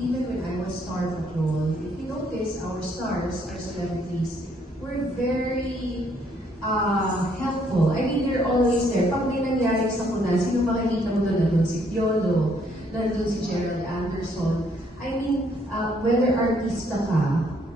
even when I was Star Patrol, if you notice, our stars, our celebrities, were very uh, helpful. I mean, they're always there. Pag may nangyari sa kunan, sino makikita mo doon? Nandun si Piolo, nandun si Gerald Anderson. I mean, uh, whether artista ka,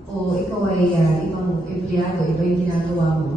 o ikaw ay uh, ibang empleyado, iba yung ginagawa mo,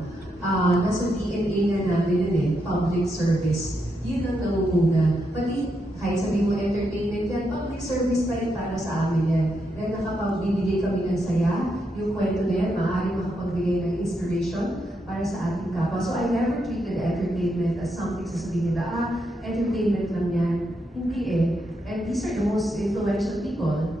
uh, nasa DNA na namin yun eh, public service. Yun ang nangunguna. Pati kahit sabihin mo entertainment yan, public service pa rin para sa amin yan. Dahil nakapagbibigay kami ng saya, yung kwento na yan, maaaring makapagbigay ng inspiration para sa ating kapwa. So I never treated entertainment as something sasabihin nila, ah, entertainment lang yan. Hindi eh. And these are the most influential people.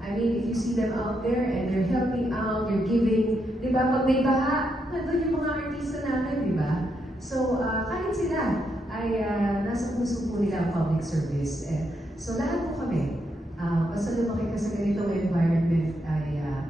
I mean, if you see them out there and they're helping out, they're giving, di ba, pag may baha, nandun yung mga artista namin, di ba? So, uh, kahit sila ay uh, nasa puso po nila ang public service. Eh, so, lahat po kami, uh, basta lumaki ka sa ganitong environment ay uh,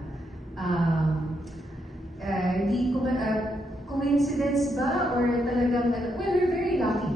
um, uh, hindi ko uh, coincidence ba or talagang, well, we're very lucky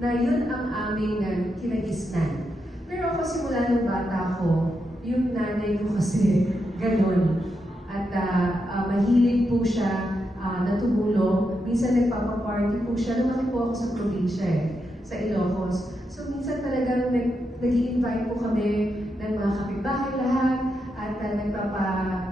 na yun ang aming uh, kinagisnan. Pero ako simula nung bata ko, yung nanay ko kasi ganun. At uh, uh, mahilig po siya uh, na tumulong. Minsan nagpapaparty po siya. Lumaki po ako sa probinsya eh, sa Ilocos. So minsan talagang nag, nag invite po kami ng mga kapitbahay lahat. At uh, nagpapa,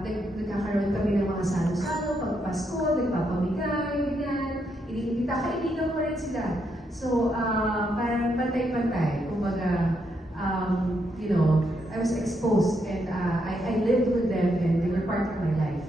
nag, nagkakaroon kami ng mga salo-salo, pag Pasko, nagpapamigay, ganyan. Iniimbita, kaibigan ko rin sila. So, uh, parang pantay-pantay. Kumbaga, um, you know, I was exposed and uh, I, I lived with them and they were part of my life.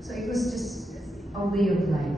So it was just a way of life.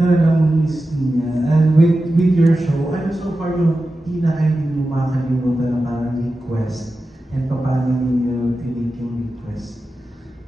Na lang niya. And with, with your show, ano so far yung hindi mo makakalimutan na parang request? And paano ninyo tinig yung request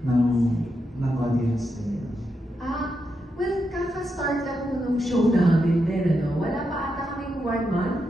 ng, ng audience ninyo? Ah, well, kaka-start lang po nung show namin din, ano? Wala pa ata kaming one month.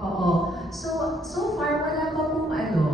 Oo. So, so far, wala pa pong ano,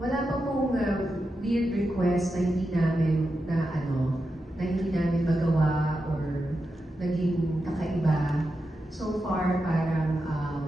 wala pa pong um, weird request na hindi namin, na ano, na hindi namin magawa or naging kakaiba. So far, parang um,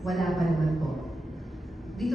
wala pa naman po.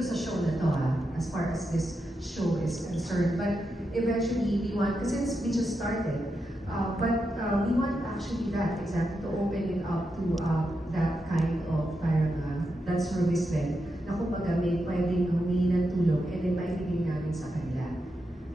Dito sa show na to, ah, as far as this show is concerned. But eventually, we want, because since we just started, uh, but uh, we want actually that, exactly, to open it up to uh, that kind of parang uh, that service then, na kumbaga may pwedeng humingi ng tulong and then maibigay namin sa kanila.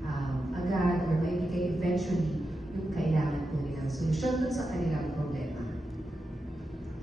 Um, agad or maibigay eventually yung kailangan po nilang solusyon dun sa kanilang problema.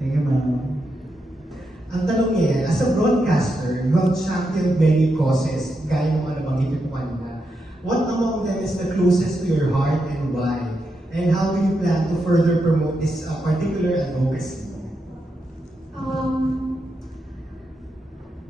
Thank you, ma'am. Ang tanong you have championed many causes, gaya ng nabanggit ko kanina. What among them is the closest to your heart and why? And how do you plan to further promote this uh, particular advocacy? Um,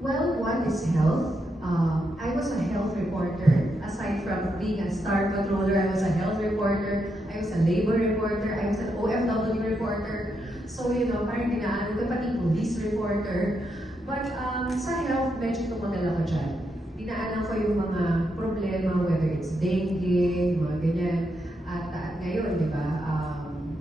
well, one is health. Um, I was a health reporter. Aside from being a star patroller, I was a health reporter. I was a labor reporter. I was an OFW reporter. So, you know, parang dinaanan ko pati police reporter. But um, sa health, medyo tumagal ako dyan. Dinaanan ko yung mga problema, whether it's dengue, mga ganyan. At, at ngayon, di ba, um,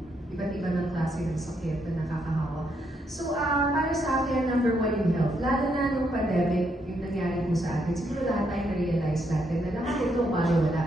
iba't iba ng klase ng sakit na nakakahawa. So, uh, para sa akin, number one yung health. Lalo na nung pandemic, yung nangyari po sa atin, siguro lahat tayo na-realize natin na lahat ito baliwala.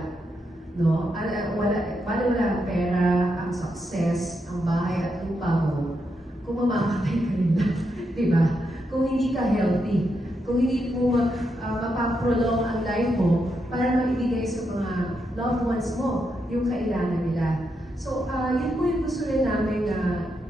No? Al- wala, baliwala ang pera, ang success, ang bahay at lupa mo, kung mamamatay ka lang. di ba? Kung hindi ka healthy, kung hindi mo uh, mapaprolong ang life mo para maibigay sa mga loved ones mo yung kailangan nila. So, uh, yun po yung gusto rin namin na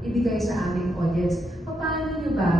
ibigay sa aming audience. Paano nyo ba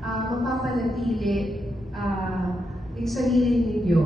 uh, mapapanatili uh, yung sarili ninyo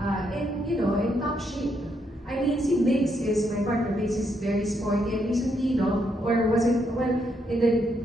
uh, in, you know, in top shape? I mean, si Biggs is, my partner Biggs is very sporty and recently, no, or was it, well, in the,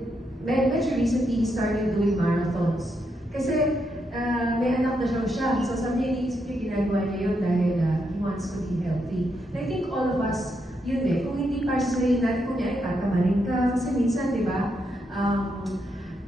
medyo recently, he started doing marathons. Kasi uh, may anak na siyang siya. So sabi niya, iniisip niya, ginagawa niya yun dahil uh, he wants to be healthy. And I think all of us, yun eh, kung hindi sarili natin, kung niya, ay tatamarin ka. Kasi minsan, di ba, um,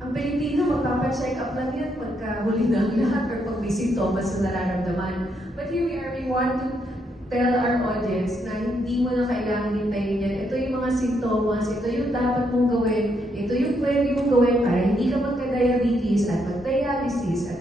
ang Pilipino, magpapacheck up lang yan pagka huli ng lahat or pag may sintomas na nararamdaman. But here we are, we want to tell our audience na hindi mo na kailangan hintayin yan. Ito yung mga sintomas, ito yung dapat mong gawin, ito yung pwede mong gawin para hindi ka magka-diabetes at mag-dialysis at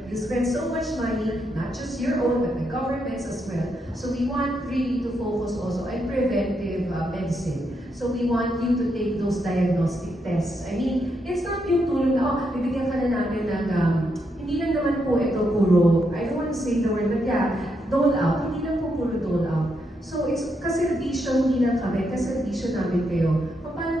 you spend so much money, not just your own, but the government's as well. So we want really to focus also on preventive uh, medicine. So we want you to take those diagnostic tests. I mean, it's not yung tulong na, oh, bibigyan ka na namin ng, um, hindi lang naman po ito puro, I don't want to say the word, but yeah, dole out. Hindi puro dole out. So it's kaservisyo, hindi lang kami, kaservisyo namin kayo. Paano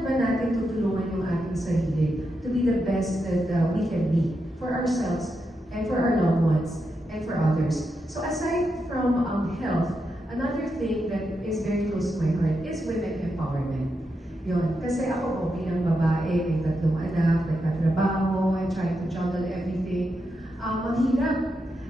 ba natin tutulungan yung ating sarili to be the best that uh, we can be for ourselves and for our loved ones and for others. So aside from um, health, another thing that is very close to my heart is women empowerment. Yun. Kasi ako po bilang babae, may tatlong anak, nagtatrabaho, I try to juggle everything. Um, ang hirap.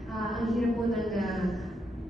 Ah, ang hirap po ng, uh,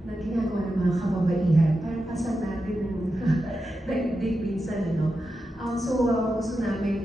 ng ginagawa ng mga kababaihan. Parang pasal natin ng daigdig minsan, ano. Um, so, uh, gusto namin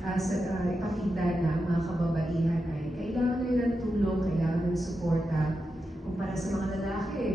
uh, uh, ipakita na ang mga kababaihan ay kailangan nila ng tulong, kailangan ng suporta. Kumpara sa mga lalaki,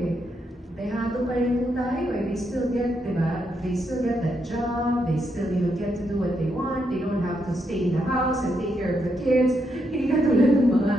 dehado pa rin po tayo eh. They still get, di ba? They still get that job. They still, you know, get to do what they want. They don't have to stay in the house and take care of the kids. Hindi katulad ng mga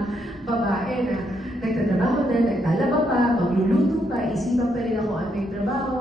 babae na nagtatrabaho na, nagtalaba pa, magluluto pa, isipan pa rin ako ano yung trabaho.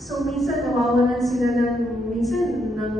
So, minsan nawawalan sila ng, minsan, ng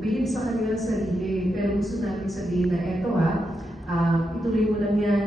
bilib sa kanilang sarili. Pero gusto namin sabihin na, eto ha, ah, ituloy mo lang yan,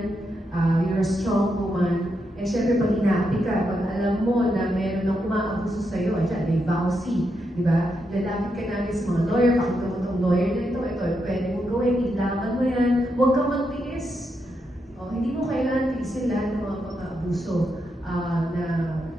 Ah, you're a strong woman. Eh, syempre, pag inaapi ka, pag alam mo na meron ng umaabuso sa'yo, andyan, may vowsy, di ba? Lalapit ka namin sa mga lawyer, pakita mo lawyer na ito, ito, pwede mo gawin, ilaban mo yan, huwag kang magtiis. O, hindi mo kailangan tiisin lahat ng mga pag-aabuso ah, na,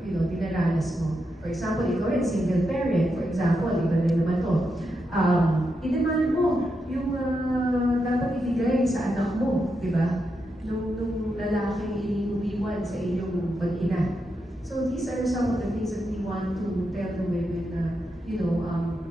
you know, dinaranas mo. For example, ikaw rin, single parent, for example, iba rin naman to. Um, i-demand mo yung ah, dapat ibigay sa anak mo, di ba? nung, nung lalaking iniuwiwan sa inyong pag-ina. So these are some of the things that we want to tell the women na, you know, um,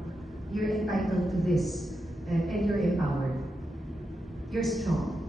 you're entitled to this and, and you're empowered. You're strong.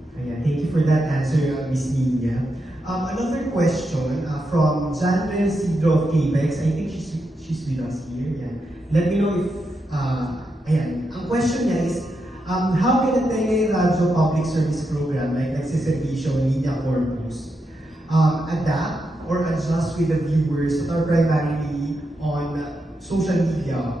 Ayan, thank you for that answer, uh, Miss Nina. Um, another question uh, from Janelle Sidro of. I think she's, she's with us here. Yeah. Let me know if, uh, ayan, ang question niya is, um, how can a tele-radio public service program like Nagsiservisyo Media Corpus um, adapt or adjust with the viewers that are primarily on social media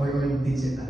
or on digital?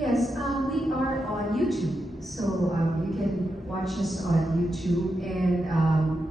Yes, um, we are on YouTube. So um, you can watch us on YouTube. And um,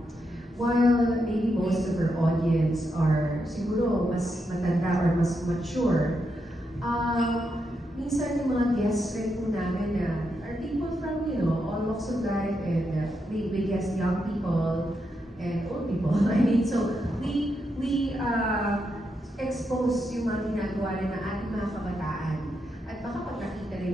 while maybe most of our audience are siguro mas matanda or mas mature, um, minsan yung mga guests rin po namin na are people from, you know, all walks of life and uh, we, we guest young people and old people. I mean, so we, we uh, expose yung mga ginagawa rin ng ating mga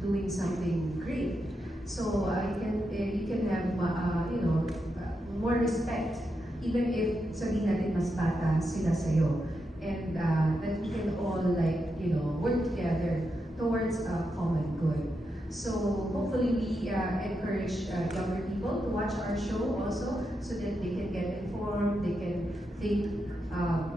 doing something great. So uh, you can eh, you can have uh, you know uh, more respect even if sabihin natin mas bata sila sa'yo. And uh, that we can all like, you know, work together towards a common good. So hopefully we uh, encourage uh, younger people to watch our show also so that they can get informed, they can think uh,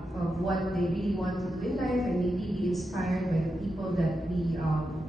of what they really want to do in life and maybe be inspired by the people that we, um,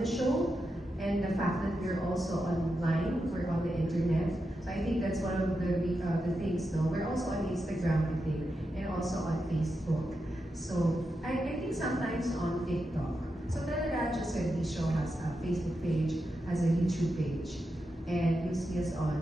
the show and the fact that we're also online, we're on the internet. So I think that's one of the uh, the things. No, we're also on Instagram, I think, and also on Facebook. So I, I think sometimes on TikTok. So Teleradio said the show has a Facebook page, has a YouTube page, and you see us on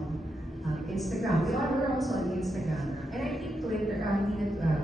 um, Instagram. We are we're also on Instagram, and I think Twitter. Uh, hindi na- uh,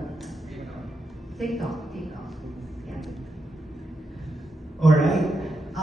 TikTok, TikTok.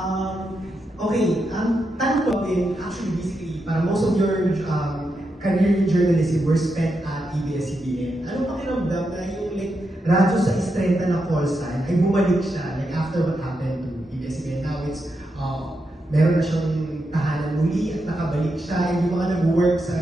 Um, okay, ang tanong ko din, actually basically, para most of your um, career in journalism were spent at ABS-CBN. Ano pakiramdam na yung like, radyo sa Estrella na call sign ay bumalik siya like after what happened to ABS-CBN? Now it's, uh, meron na siyang tahanan muli at nakabalik siya. Hindi mga nag-work sa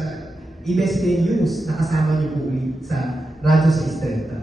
ABS-CBN News, nakasama niyo po ulit sa radyo sa Estrella.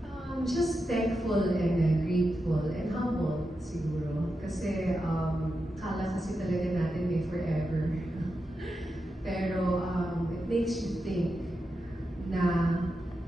Um, just thankful and uh, grateful and humble siguro. Kasi um, kala kasi talaga natin may forever. Pero um, it makes you think na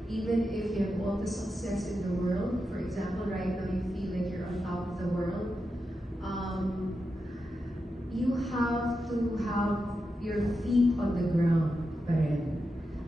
even if you have all the success in the world, for example, right now you feel like you're on top of the world, um, you have to have your feet on the ground pa rin.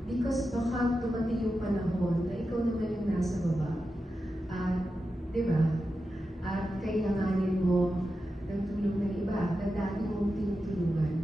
Because baka dumating yung panahon na ikaw naman yung nasa baba. At, di ba? At kailanganin mo ng tulong ng iba na dati mong tinutulungan.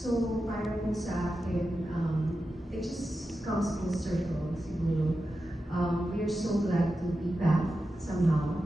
So, para po sa akin, um, it just comes full circle, siguro. Um, we are so glad to be back somehow.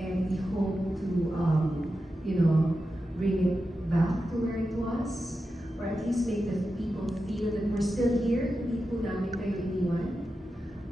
And we hope to, um, you know, bring it back to where it was. Or at least make the people feel that we're still here. Hindi po namin kayo iniwan.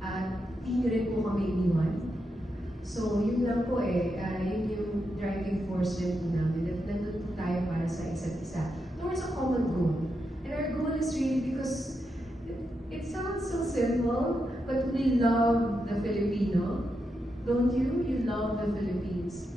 At hindi rin po kami iniwan. So, yun lang po eh. Uh, yun yung driving force rin po namin. Nandun po tayo para sa isa't isa. Towards a common goal. And our goal is really because it, it sounds so simple, but we love the Filipino. Don't you? You love the Philippines.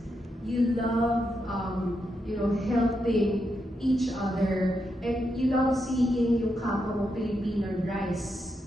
You love, um, you know, helping each other. And you love seeing yung kapwa mo Filipino rise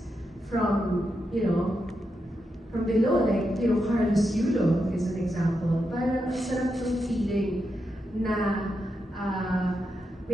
from, you know, from below, like, you know, Carlos Yulo is an example. Parang ang sarap ng feeling na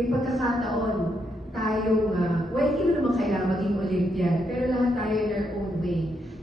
may pagkakataon tayong, uh, well, hindi mo naman kailangan maging Olympian, pero lahat tayo in our own way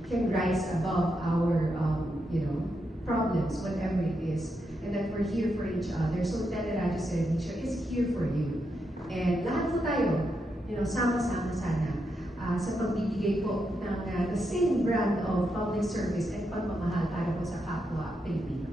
can rise above our, um, you know, problems, whatever it is. And that we're here for each other. So, Teleradio Servicio is here for you. And lahat po tayo, you know, sama-sama sana ah, sa pagbibigay po ng ah, the same brand of public service and pagmamahal para po sa kapwa Pilipino.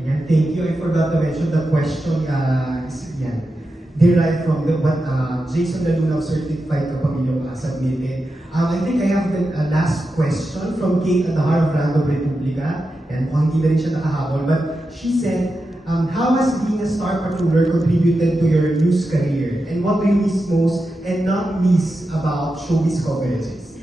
Ayan, thank you. I forgot to mention the question uh, is yan. Derived from the, what uh, Jason Laluna of Certified Kapamilyo uh, submitted. Um, I think I have the uh, last question from Kate Adahar of Random Republica. And hindi na rin siya nakahabol. But she said, um, how has being a star patroller contributed to your news career? And what do you miss most and not miss about showbiz coverages?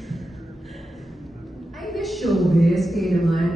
I miss showbiz, kayo naman.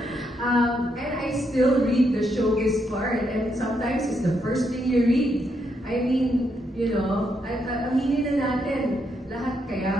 um, and I still read the showbiz part, and sometimes it's the first thing you read. I mean, you know, at, at aminin na natin, lahat kaya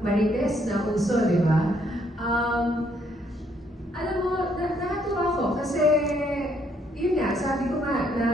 marites na uso, di ba? Um, alam mo, na- nakatuwa ako kasi, yun nga, sabi ko nga, na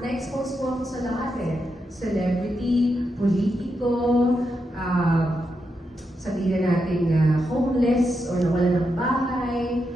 na-expose po ako sa lahat eh. Celebrity, politiko, ah, sabihin na natin uh, homeless or nawala ng bahay.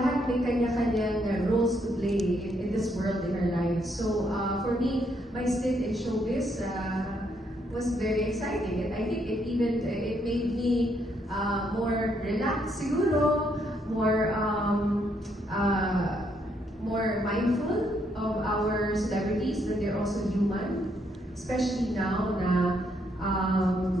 Lahat may kanya-kanyang roles to play in, in this world, in our lives. So uh, for me, my stint in showbiz uh, was very exciting. And I think it even, it made me uh, more relaxed siguro, more, um, uh, more mindful of our celebrities, that they're also human. Especially now na um,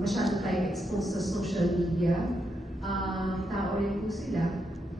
masyado tayong exposed sa social media, um, tao rin po sila.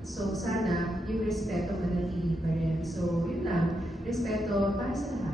So sana yung respeto manatili pa rin. So, yun lang. Respeto para sa lahat.